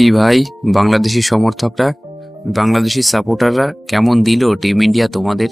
কি ভাই? বাংলাদেশি সমর্থকরা, বাংলাদেশি সাপোর্টাররা কেমন দিল টিম ইন্ডিয়া তোমাদের?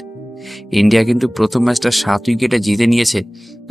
ইন্ডিয়া কিন্তু প্রথম ম্যাচটা সাত উইকেটে জিতে নিয়েছে।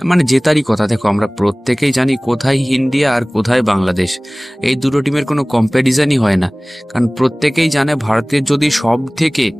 মানে জেতারই কথা, দেখো, আমরা প্রত্যেকেই জানি কোথায় ইন্ডিয়া আর কোথায় বাংলাদেশ। এই দুটো টিমের কোনো কম্প্যারিজনই হয় না। কারণ প্রত্যেকেই জানে ভারতের যদি সব থেকে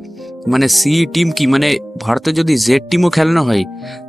মানে সি টিম কি মানে ভারতের যদি জেড টিমও খেলানো হয়,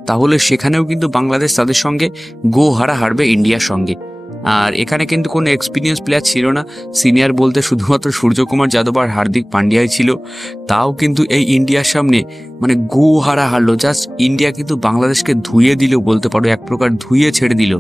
তাহলে সেখানেও কিন্তু বাংলাদেশ তাদের সঙ্গে গো হারা হারবে ইন্ডিয়ার সঙ্গে। আর এখানে কিন্তু কোনো এক্সপিরিয়েন্স প্লেয়ার ছিল না। সিনিয়র বলতে শুধুমাত্র সূর্যকুমার যাদব আর হার্দিক পান্ডিয়াই ছিল। তাও কিন্তু এই ইন্ডিয়ার সামনে মানে গো হারা হারলো। জাস্ট ইন্ডিয়া কিন্তু বাংলাদেশকে ধুয়ে দিল বলতে পারো, এক প্রকার ধুয়ে ছেড়ে দিল।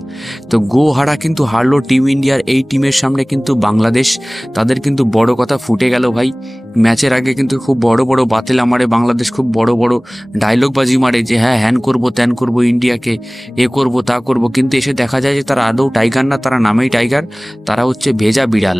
তো গো হারা কিন্তু হারলো টিম ইন্ডিয়ার এই টিমের সামনে কিন্তু বাংলাদেশ। তাদের কিন্তু বড় কথা ফুটে গেল ভাই। ম্যাচের আগে কিন্তু খুব বড় বড় বাতিল মারে বাংলাদেশ খুব বড় বড় ডায়লগবাজি মারে যে হ্যাঁ হ্যান করব, ত্যান করব ইন্ডিয়াকে এ করব, তা করব। কিন্তু এসে দেখা যায় যে তারা আদৌ টাইগার না তারা নামেই টাইগার, তারা হচ্ছে ভেজা বিড়াল।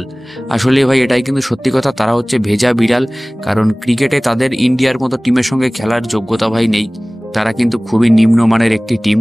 আসলে ভাই, এটাই কিন্তু সত্যি কথা, তারা হচ্ছে ভেজা বিড়াল, কারণ ক্রিকেটে তাদের ইন্ডিয়ার মতো টিমের সঙ্গে খেলার যোগ্যতা ভাই নেই। তারা কিন্তু খুবই নিম্নমানের একটি টিম,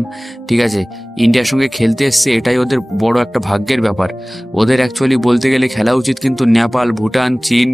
ঠিক আছে? ইন্ডিয়ার সঙ্গে খেলতে এসছে এটাই ওদের বড় একটা ভাগ্যের ব্যাপার। ওদের অ্যাকচুয়ালি বলতে গেলে খেলা উচিত কিন্তু নেপাল, ভুটান, চীন,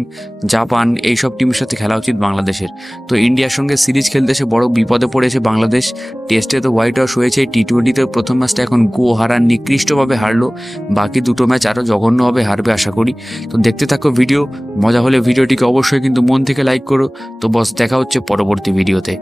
জাপান এইসব টিমের সাথে খেলা উচিত বাংলাদেশের। তো ইন্ডিয়ার সঙ্গে সিরিজ খেলতে এসে বড় বিপদে পড়েছে বাংলাদেশ। টেস্টে তো হোয়াইট ওয়াশ হয়েছে টি টোয়েন্টিতে প্রথম ম্যাচটা এখন গো হারার নিকৃষ্টভাবে হারলো। বাকি দুটো ম্যাচ আরও জঘন্যভাবে হারবে আশা করি। তো দেখতে থাকো ভিডিও মজা হলে ভিডিওটিকে অবশ্যই কিন্তু মন থেকে লাইক করো। তো বস, দেখা হচ্ছে পরবর্তী ভিডিওতে